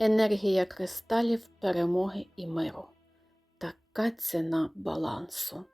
Енергія кристалів перемоги і миру. Така ціна балансу,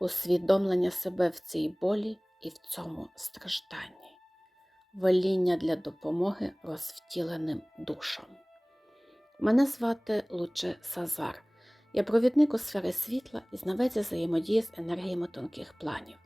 усвідомлення себе в цій болі і в цьому стражданні, веління для допомоги розвтіленим душам. Мене звати Луче Сазар. Я провідник у сфери світла і знавець взаємодії з енергіями тонких планів.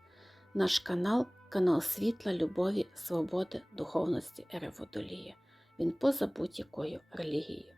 Наш канал канал світла, любові, свободи, духовності ери Водолія. Він поза будь-якою релігією.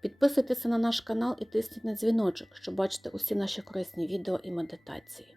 Підписуйтеся на наш канал і тисніть на дзвіночок, щоб бачити усі наші корисні відео і медитації.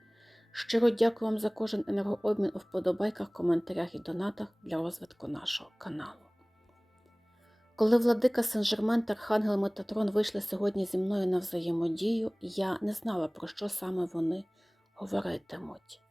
Щиро дякую вам за кожен енергообмін у вподобайках, коментарях і донатах для розвитку нашого каналу. Коли владика Сен-Жермен та Архангел Метатрон вийшли сьогодні зі мною на взаємодію, я не знала, про що саме вони говоритимуть.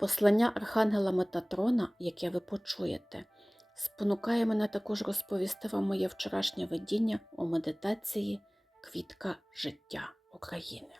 Послання Архангела Метатрона, яке ви почуєте, спонукає мене також розповісти вам моє вчорашнє видіння у медитації Квітка життя України.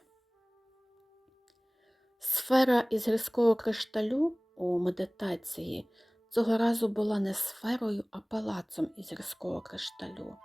Сфера із гірського кришталю у медитації цього разу була не сферою, а палацом із гірського кришталю,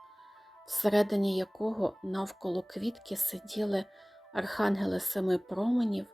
всередині якого навколо квітки сиділи архангели семи променів,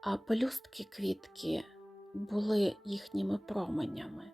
а пелюстки квітки були їхніми променями.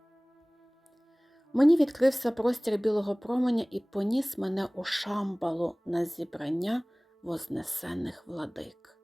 Мені відкрився простір білого променя і поніс мене у шамбалу на зібрання вознесених владик.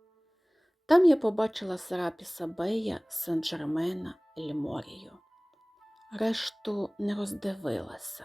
Там я побачила Серапіса Бея, Сен-Джермена, Ельморію. Решту не роздивилася.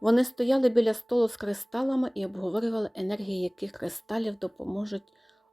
Вони стояли біля столу з кристалами і обговорювали енергії, яких кристалів допоможуть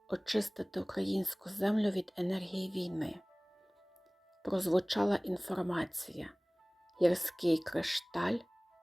очистити українську землю від енергії війни. Прозвучала інформація гірський кришталь,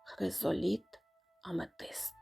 хризоліт, аметист.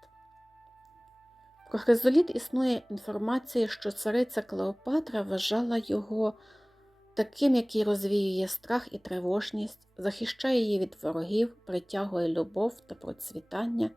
Про хризоліт існує інформація, що цариця Клеопатра вважала його таким, який розвіює страх і тривожність, захищає її від ворогів, притягує любов та процвітання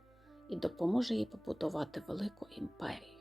і допоможе їй побудувати велику імперію.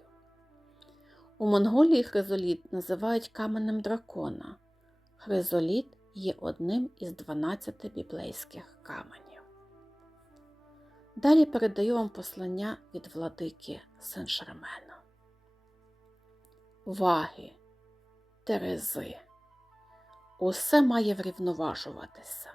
У Монголії хризоліт називають каменем дракона. Хризоліт є одним із 12 біблейських каменів. Далі передаю вам послання від владики Сен-Шермена. Ваги, Терези. Усе має врівноважуватися.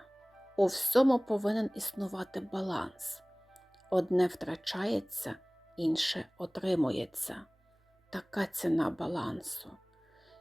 У всьому повинен існувати баланс. Одне втрачається, інше отримується. Така ціна балансу.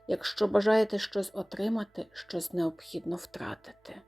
Якщо бажаєте щось отримати, щось необхідно втратити.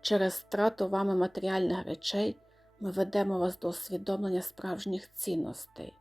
Через втрату вами матеріальних речей ми ведемо вас до усвідомлення справжніх цінностей.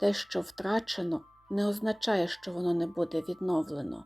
Те, що втрачено, не означає, що воно не буде відновлено,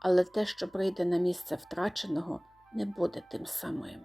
але те, що прийде на місце втраченого, не буде тим самим.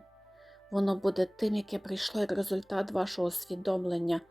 Воно буде тим, яке прийшло як результат вашого усвідомлення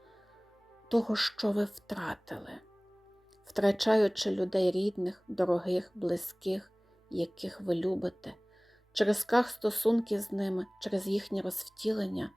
того, що ви втратили втрачаючи людей рідних, дорогих, близьких, яких ви любите, через крах стосунки з ними, через їхнє розвтілення,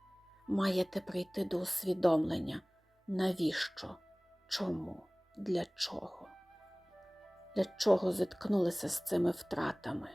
маєте прийти до усвідомлення, навіщо, чому, для чого? Для чого зіткнулися з цими втратами?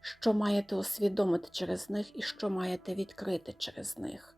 Що маєте усвідомити через них і що маєте відкрити через них?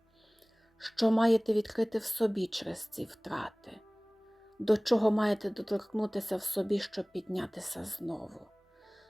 Що маєте відкрити в собі через ці втрати? До чого маєте доторкнутися в собі, щоб піднятися знову,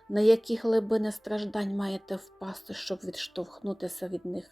на які глибини страждань маєте впасти, щоб відштовхнутися від них,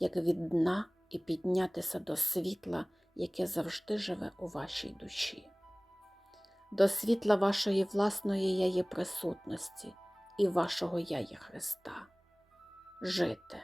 як від дна, і піднятися до світла, яке завжди живе у вашій душі, до світла вашої власної яї присутності і вашого яї Христа. Жити.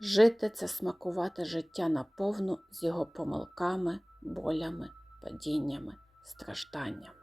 Жити це смакувати життя наповну з його помилками, болями падіннями, стражданнями,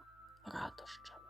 радощами.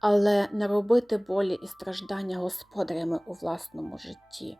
Але не робити болі і страждання господарями у власному житті,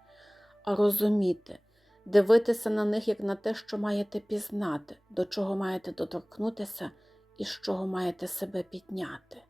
а розуміти, дивитися на них як на те, що маєте пізнати, до чого маєте доторкнутися і з чого маєте себе підняти,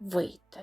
вийти.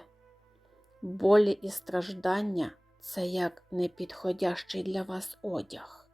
Болі і страждання це як непідходящий для вас одяг,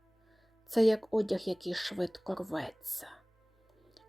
це як одяг, який швидко рветься.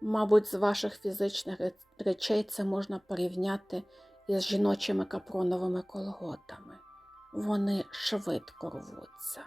Мабуть, з ваших фізичних речей це можна порівняти із жіночими капроновими колготами. Вони швидко рвуться.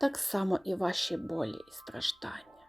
так само і ваші болі і страждання.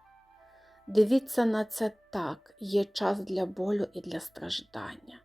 Дивіться на це так, є час для болю і для страждання,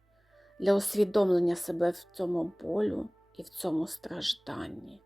для усвідомлення себе в цьому болю і в цьому стражданні.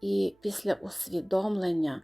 І після усвідомлення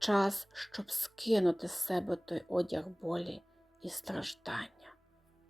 час, щоб скинути з себе той одяг болі і страждання,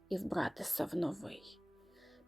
і вбратися в новий,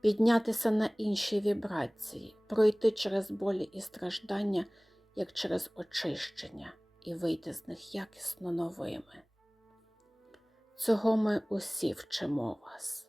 піднятися на інші вібрації, пройти через болі і страждання, як через очищення, і вийти з них якісно новими. Цього ми усі вчимо вас.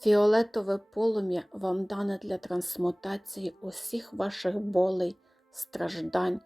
Фіолетове полум'я вам дане для трансмутації усіх ваших болей, страждань,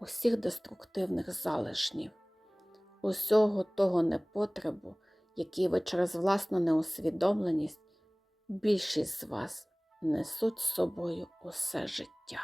усіх деструктивних залишнів, усього того непотребу, який ви через власну неусвідомленість, більшість з вас несуть з собою усе життя.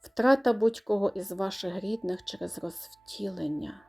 Втрата будь-кого із ваших рідних через розвтілення.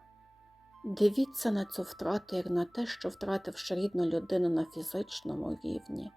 Дивіться на цю втрату як на те, що, втративши рідну людину на фізичному рівні,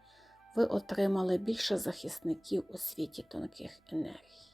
ви отримали більше захисників у світі тонких енергій.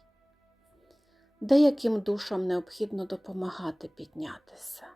Деяким душам необхідно допомагати піднятися,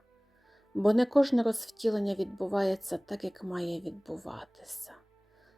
бо не кожне розвтілення відбувається так, як має відбуватися.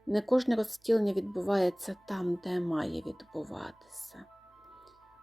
Не кожне розвтілення відбувається там, де має відбуватися.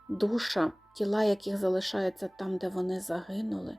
Душа, тіла, яких залишаються там, де вони загинули,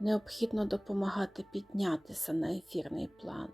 необхідно допомагати піднятися на ефірний план.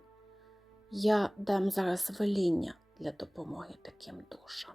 Я дам зараз веління для допомоги таким душам.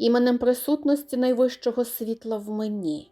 Іменем присутності найвищого світла в мені.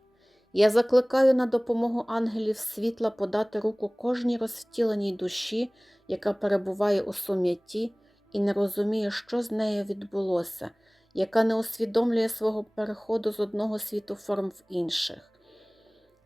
Я закликаю на допомогу ангелів світла подати руку кожній розвтіленій душі, яка перебуває у сум'ятті і не розуміє, що з нею відбулося, яка не усвідомлює свого переходу з одного світу форм в інших.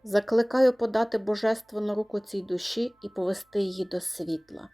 Закликаю подати божественну руку цій душі і повести її до світла,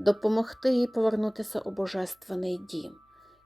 допомогти їй повернутися у божественний дім.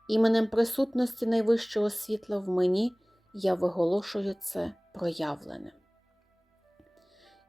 Іменем присутності найвищого світла в мені я виголошую це проявленим.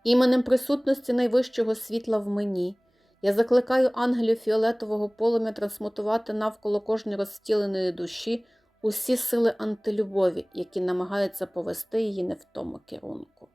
Іменем присутності найвищого світла в мені я закликаю ангелів фіолетового полум'я трансмутувати навколо кожної розстіленої душі усі сили антилюбові, які намагаються повести її не в тому керунку.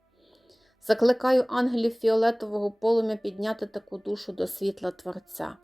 Закликаю ангелів фіолетового полум'я підняти таку душу до світла Творця.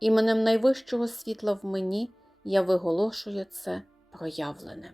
Іменем найвищого світла в мені я виголошую це проявленим.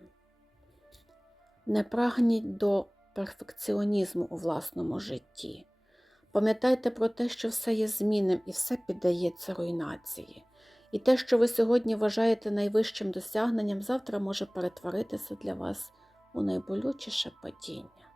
Не прагніть до перфекціонізму у власному житті. Пам'ятайте про те, що все є змінним і все піддається руйнації. І те, що ви сьогодні вважаєте найвищим досягненням, завтра може перетворитися для вас у найболючіше падіння.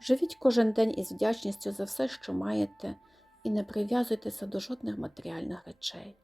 Живіть кожен день із вдячністю за все, що маєте, і не прив'язуйтеся до жодних матеріальних речей.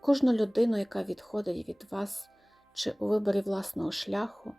Кожну людину, яка відходить від вас, чи у виборі власного шляху,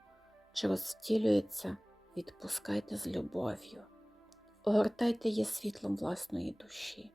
чи розстілюється, відпускайте з любов'ю, огортайте її світлом власної душі.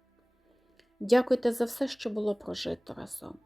Дякуйте за все, що було прожито разом.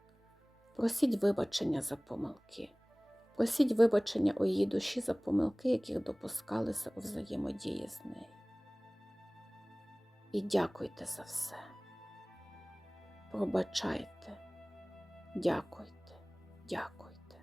Просіть вибачення за помилки. Просіть вибачення у її душі за помилки, яких допускалися у взаємодії з нею. І дякуйте за все. Пробачайте, дякуйте, дякуйте.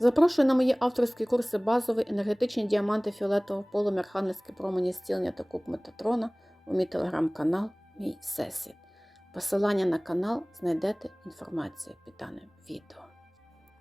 Запрошую на мої авторські курси базові енергетичні діаманти фіолетового полум'я, архангельське промені зцілення та куб Метатрона у мій телеграм-канал Мій Всесвіт. Посилання на канал знайдете інформацію під даним відео.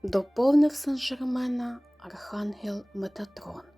Доповнив Сан-Жермена Архангел Метатрон.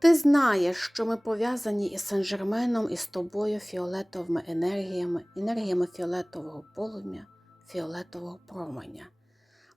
Ти знаєш, що ми пов'язані із Сен-Жерменом і з тобою фіолетовими енергіями, енергіями фіолетового полум'я, фіолетового променя.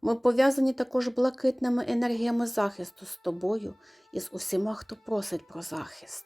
Ми пов'язані також блакитними енергіями захисту з тобою і з усіма, хто просить про захист.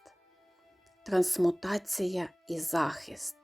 Трансмутація і захист,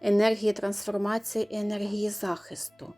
енергії трансформації і енергії захисту.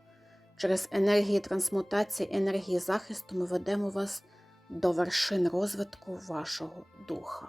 Через енергії трансмутації, енергії захисту ми ведемо вас до вершин розвитку вашого духа,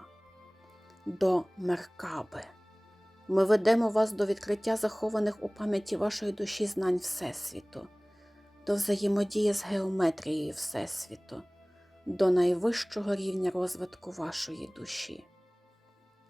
до меркаби. Ми ведемо вас до відкриття захованих у пам'яті вашої душі знань Всесвіту, до взаємодії з геометрією Всесвіту, до найвищого рівня розвитку вашої душі.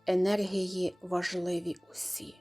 Енергії важливі усі.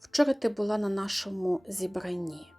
Вчора ти була на нашому зібранні.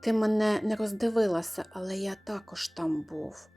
Ти мене не роздивилася, але я також там був.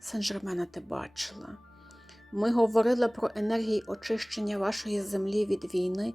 Сен-Жермена ти бачила. Ми говорили про енергії очищення вашої землі від війни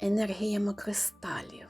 енергіями кристалів.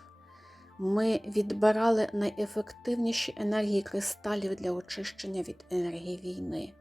Ми відбирали найефективніші енергії кристалів для очищення від енергії війни.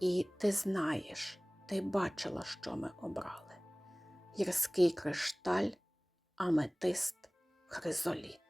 І ти знаєш, ти бачила, що ми обрали: гірський кришталь, аметист, хризоліт.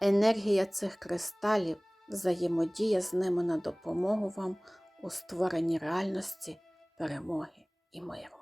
Енергія цих кристалів взаємодіє з ними на допомогу вам у створенні реальності, перемоги і миру.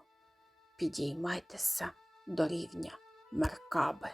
Підіймайтеся до рівня Меркаби.